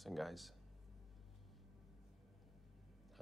Listen, guys.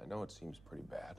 I know it seems pretty bad.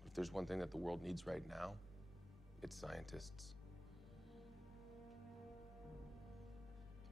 But if there's one thing that the world needs right now, it's scientists.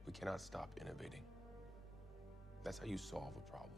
We cannot stop innovating. That's how you solve a problem.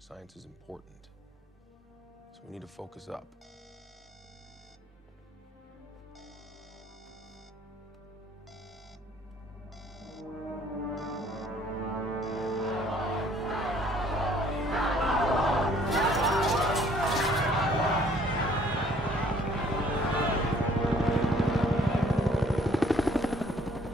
Science is important. So we need to focus up.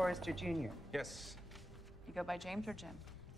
Forester Jr. Yes, You go by James or Jim?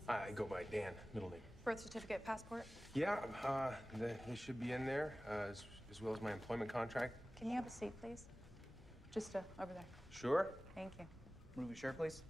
I go by Dan, middle name. Birth certificate, passport? Yeah, uh, they, they should be in there, uh, as, as well as my employment contract. Can you have a seat, please? Just uh, over there. Sure. Thank you. Remove your shirt, please.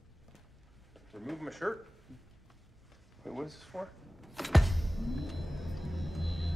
Remove my shirt. Wait, what is this for? It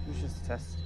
was just a test.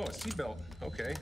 Oh, a seatbelt. Okay.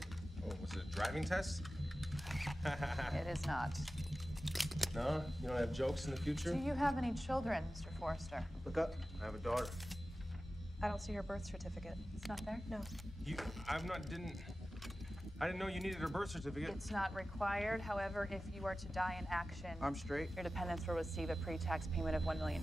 Oh, was it a driving test? It is not. No? You don't have jokes in the future? Do you have any children, Mr. Forester? Look up. I have a daughter. I don't see her birth certificate. It's not there? No. You, I've not, didn't, I didn't know you needed a birth certificate. It's not required. However, if you are to die in action, Arm straight. your dependents will receive a pre-tax payment of $1 million.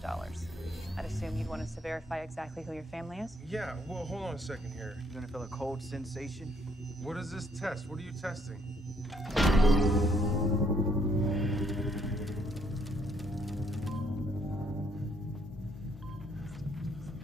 I'd assume you'd want us to verify exactly who your family is. Yeah, well, hold on a second here. You're gonna feel a cold sensation. What is this test? What are you testing?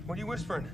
What are you whispering?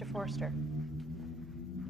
Mr. Forester,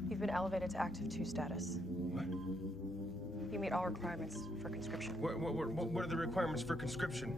you've been elevated to active 2 status. What? You meet all requirements for conscription. What, what, what, what are the requirements for conscription?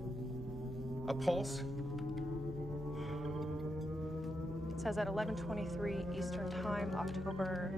A pulse? It says at 11:23 Eastern Time, October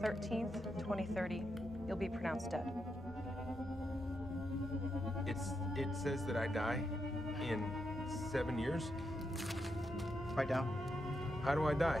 13th, 2030, you'll be pronounced dead. It's, it says that I die in seven years? Right down. How do I die?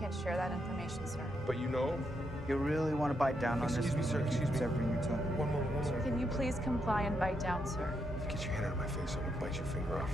Can't share that information, sir. But you know? You really want to bite down on Excuse this? me, sir, excuse me. Except for your tongue. One moment, one moment. Can you please comply and bite down, sir? Get your hand out of my face, I'm gonna bite your finger off.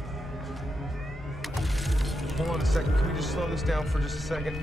Hold on a second, can we just slow this down for just a second?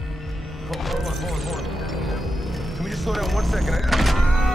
Hold, hold on, hold on, hold on. Can we just slow down one second? I-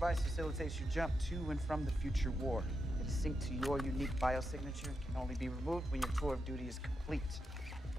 device facilitates your jump to and from the future war. It is synced to your unique biosignature and can only be removed when your tour of duty is complete.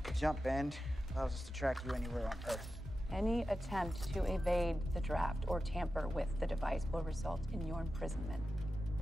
The jump band allows us to track you anywhere on Earth. Any attempt to evade the draft or tamper with the device will result in your imprisonment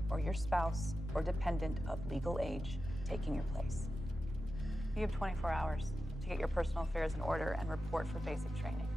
or your spouse or dependent of legal age taking your place. You have 24 hours to get your personal affairs in order and report for basic training.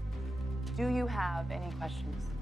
Do you have any questions?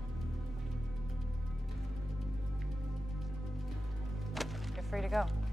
Free to go.